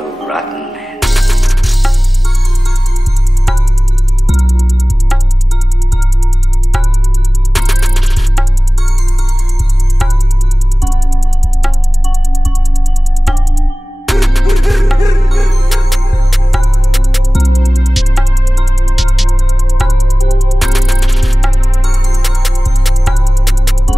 you're rotten.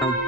Bye.